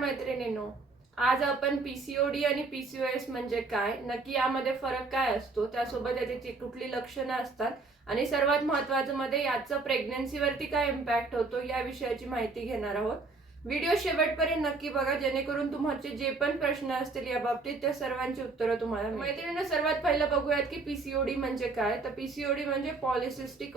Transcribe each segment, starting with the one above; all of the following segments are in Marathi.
मैत्रिणींनो आज आपण पीसीओडी आणि पीसीओएस म्हणजे काय नक्की यामध्ये फरक काय असतो त्यासोबत याची कुठली लक्षणं असतात आणि सर्वात महत्वाचं मध्ये याचा प्रेग्नन्सीवरती काय इम्पॅक्ट होतो या विषयाची माहिती घेणार आहोत. व्हिडिओ शेवटपर्यंत नक्की बघा जेणेकरून तुमचे जे पण प्रश्न असतील या बाबतीत त्या सर्वांची उत्तरं तुम्हाला मैत्रिणींना सर्वात पहिलं बघूयात की पीसीओडी म्हणजे काय? तर पीसीओडी म्हणजे पॉलिसिस्टिक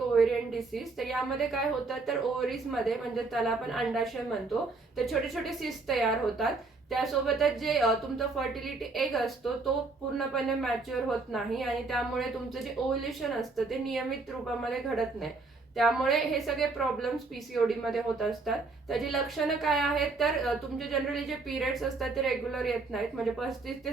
ओव्हेरियन डिसीज. तर यामध्ये काय होतं? तर ओव्हरीजमध्ये म्हणजे त्याला आपण अंडाशय म्हणतो तर छोटे छोटे सिस्ट तयार होतात. त्यासोबतच जे तुमचा फर्टिलिटी एग असतो तो पूर्णपणे मॅच्युअर होत नाही आणि त्यामुळे तुमचं जे ओव्ह्युलेशन असतं ते नियमित रूपामध्ये घडत नाही. त्यामुळे हे सगळे प्रॉब्लेम्स पीसीओडी मध्ये होत असतात. त्याची लक्षणं काय आहेत तर तुमचे जनरली जे पिरियड्स असतात ते रेग्युलर येत नाहीत. म्हणजे पस्तीस ते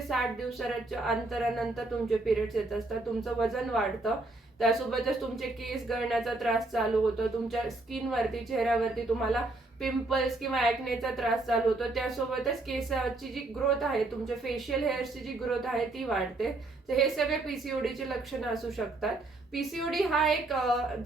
साठ दिवसाच्या अंतरानंतर तुमचे पिरियड्स येत असतात. तुमचं वजन वाढतं. त्यासोबतच तुमचे केस गळण्याचा त्रास चालू होतो. तुमच्या स्किनवरती चेहऱ्यावरती तुम्हाला पिंपल्स किंवा ॲक्नेचा त्रास चालू होतो. त्यासोबतच केसाची जी ग्रोथ आहे तुमच्या फेशियल हेअरची जी ग्रोथ आहे ती वाढते. तर हे सगळे पीसीओडीची लक्षणं असू शकतात. पीसीओडी हा एक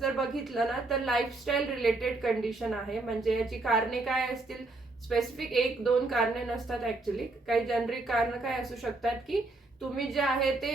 जर बघितलं ना तर लाईफस्टाईल रिलेटेड कंडिशन आहे. म्हणजे याची कारणे काय असतील? स्पेसिफिक एक दोन कारणे नसतात ऍक्च्युली काही जनरिक कारण काय असू शकतात की तुम्ही जे आहे ते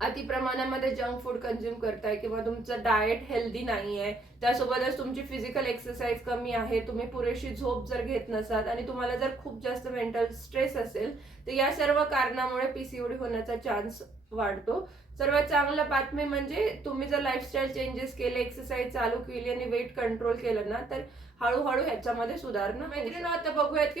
अति प्रमाणामध्ये जंक फूड कन्झ्युम करताय किंवा तुमचं डाएट हेल्दी नाही आहे त्यासोबतच तुमची फिजिकल एक्सरसाइज कमी आहे तुम्ही पुरेशी झोप जर घेत नसाल आणि तुम्हाला जर खूप जास्त मेंटल स्ट्रेस असेल तर या सर्व कारणामुळे पीसीओडी होण्याचा चान्स वाढतो. सर्वात चांगलं बातमी म्हणजे तुम्ही जर लाईफस्टाईल चेंजेस केले एक्सरसाइज चालू केली आणि वेट कंट्रोल केलं ना तर हळूहळू ह्याच्यामध्ये सुधारणा मैत्रिणी आता बघूयात की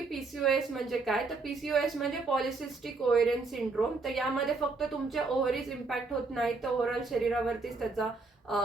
पीसीओएस म्हणजे काय? तर पीसीओएस म्हणजे पॉलिसिस्टिक ओव्हेरियन सिंड्रोम तर यामध्ये फक्त तुमच्या ओव्हरीज इम्पॅक्ट होत नाही तर ओव्हरऑल शरीरावरतीच त्याचा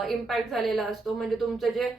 इम्पॅक्ट झालेला असतो. म्हणजे तुमचं जे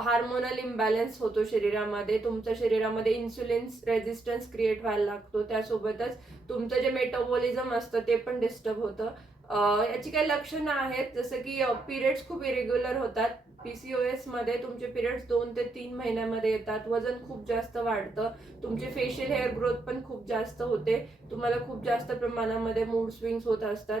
हार्मोनल इम्बॅलन्स होतो शरीरामध्ये तुमच्या शरीरामध्ये इन्सुलिन रेझिस्टन्स क्रिएट व्हायला लागतो. त्यासोबतच तुमचं जे मेटाबॉलिझम असतं ते पण डिस्टर्ब होतं. याची काही लक्षणं आहेत जसं की पिरियड्स खूप इरेग्युलर होतात. पीसीओएसमध्ये तुमचे पिरियड्स दोन ते तीन महिन्यामध्ये येतात. वजन खूप जास्त वाढतं. तुमचे फेशियल हेअर ग्रोथ पण खूप जास्त होते. तुम्हाला खूप जास्त प्रमाणामध्ये मूड स्विंग्स होत असतात.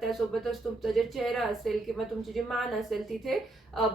त्यासोबतच तुमचं जे चेहरा असेल किंवा तुमची जी मान असेल तिथे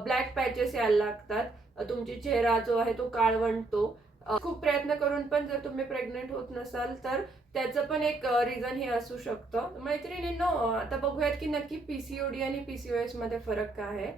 ब्लॅक पॅचेस यायला लागतात. तुमची चेहरा जो आहे तो काळवंटतो. खूप प्रयत्न करून पण जर तुम्ही प्रेग्नेंट होत नसाल तर त्याचं पण एक रिझन हे असू शकतं. मैत्रिणींनो आता बघूयात की नक्की पीसीओडी आणि पीसीओएसमध्ये फरक काय आहे.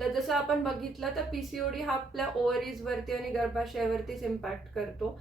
तर जसं आपण बघितलं तर पीसीओडी हा आपल्या ओव्हरीजवरती आणि गर्भाशयावरतीच इम्पॅक्ट करतो.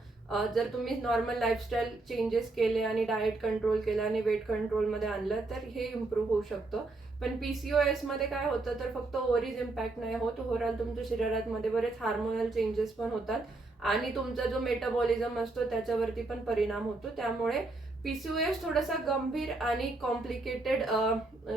जर तुम्ही नॉर्मल लाईफस्टाईल चेंजेस केले आणि डाएट कंट्रोल केलं आणि वेट कंट्रोलमध्ये आणलं तर हे इम्प्रूव्ह होऊ शकतं. पण पीसीओएसमध्ये काय होतं तर फक्त ओव्हरीज इम्पॅक्ट नाही होत. ओव्हरऑल तुमच्या शरीरात मध्ये बरेच हार्मोनल चेंजेस पण होतात आणि तुमचा जो मेटाबॉलिझम असतो त्याच्यावरती पण परिणाम होतो. त्यामुळे पीसीओएस थोडासा गंभीर आणि कॉम्प्लिकेटेड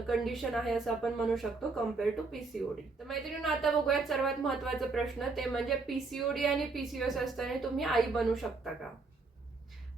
कंडिशन आहे असं आपण म्हणू शकतो कंपेअर टू पीसीओडी तर मैत्रिणी आता बघूयात सर्वात महत्त्वाचा प्रश्न. ते म्हणजे पीसीओडी आणि पीसीओएस असताना तुम्ही आई बनू शकता का?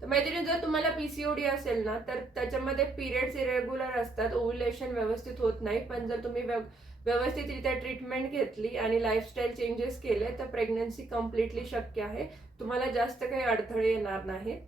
तर मैत्रिणी जर तुम्हाला पीसीओडी असेल ना तर त्याच्यामध्ये पिरियड्स इरेग्युलर असतात. ओव्हुलेशन व्यवस्थित होत नाही. पण जर तुम्ही व्यव- व्यवस्थितरित्या ट्रीटमेंट घेतली आणि लाईफस्टाईल चेंजेस केले तर प्रेग्नन्सी कम्प्लिटली शक्य आहे. तुम्हाला जास्त काही अडथळे येणार नाहीत.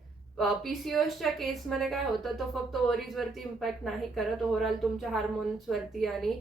पीसीओएसच्या केसमध्ये काय होतं तो फक्त ओरीजवरती इम्पॅक्ट नाही करत. ओव्हरऑल तुमच्या हार्मोन्सवरती आणि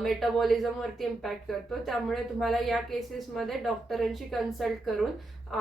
मेटाबॉलिझमवरती इम्पॅक्ट करतो. त्यामुळे तुम्हाला या केसेसमध्ये डॉक्टरांशी कन्सल्ट करून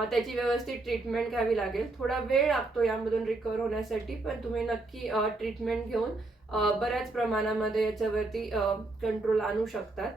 त्याची व्यवस्थित ट्रीटमेंट घ्यावी लागेल. थोडा वेळ लागतो यामधून रिकवर होण्यासाठी पण तुम्ही नक्की ट्रीटमेंट घेऊन बऱ्याच प्रमाणामध्ये याच्यावरती कंट्रोल आणू शकतात.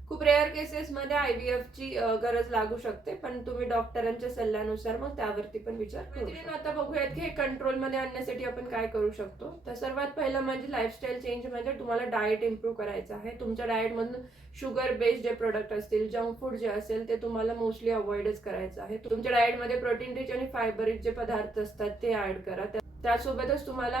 खूप रेअर केसेसमध्ये आय व्ही एफची गरज लागू शकते पण तुम्ही डॉक्टरांच्या सल्ल्यानुसार मग त्यावरती पण विचार करू. आता बघूयात की हे कंट्रोलमध्ये आणण्यासाठी आपण काय करू शकतो? तर सर्वात पहिलं म्हणजे लाईफस्टाईल चेंज म्हणजे तुम्हाला डाएट इम्प्रूव्ह करायचं आहे. तुमच्या डाएटमधून शुगर बेस्ड जे प्रोडक्ट असतील जंक फूड जे असेल ते तुम्हाला मोस्टली अवॉइडच करायचं आहे. तुमच्या डाएटमध्ये प्रोटीन रिच आणि फायबर रिच जे पदार्थ असतात ते ऍड करा. त्या- त्यासोबतच तुम्हाला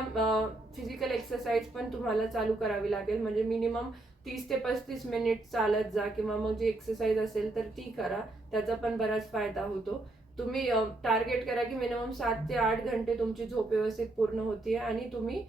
फिजिकल एक्सरसाइज पण तुम्हाला चालू करावी लागेल. म्हणजे मिनिमम तीस ते पस्तीस मिनिट चालत जा किंवा मग जी एक्सरसाइज असेल तर ती करा. त्याचा पण बराच फायदा होतो. तुम्ही टार्गेट करा की मिनिमम सात ते आठ घंटे तुमची झोप व्यवस्थित पूर्ण होतीये आणि तुम्ही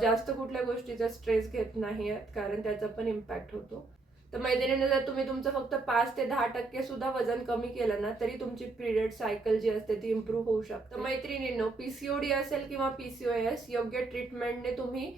जास्त कुठल्या गोष्टीचा स्ट्रेस घेत नाही कारण त्याचा पण इम्पॅक्ट होतो. तर मैत्रिणीने जर तुम्ही तुमचं फक्त पाच ते दहा टक्के सुद्धा वजन कमी केलं ना तरी तुमची पिरियड सायकल जी असते ती इम्प्रूव्ह होऊ शकते. मैत्रिणींनो पीसीओडी असेल किंवा पीसीओएस योग्य ट्रीटमेंटने तुम्ही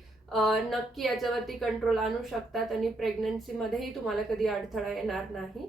नक्की याच्यावरती कंट्रोल आणू शकतात आणि प्रेग्नन्सीमध्येही तुम्हाला कधी अडथळा येणार नाही.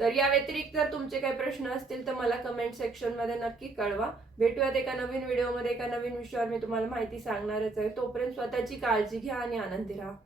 तर या व्यतिरिक्त जर तुमचे काही प्रश्न असतील तर मला कमेंट सेक्शनमध्ये नक्की कळवा. भेटूयात एका नवीन व्हिडिओमध्ये एका नवीन विषयावर मी तुम्हाला माहिती सांगणारच आहे. तोपर्यंत स्वतःची काळजी घ्या आणि आनंदी राहा.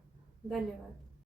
धन्यवाद.